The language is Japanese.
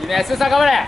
いいねさ頑張れ。